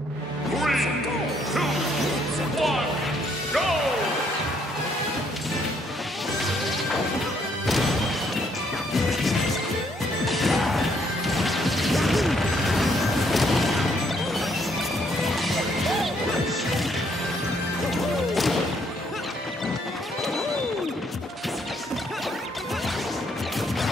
Three, two, one.